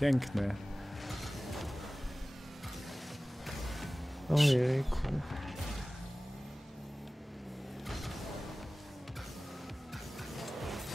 Piękny. Ojejku.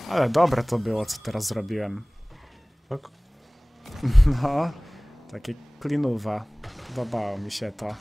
Ale dobre to było, co teraz zrobiłem. Tak? No, takie klinuwa. Podobało mi się to.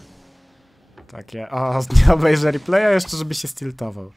Takie, a nie obejrzę replaya jeszcze, żeby się stiltował.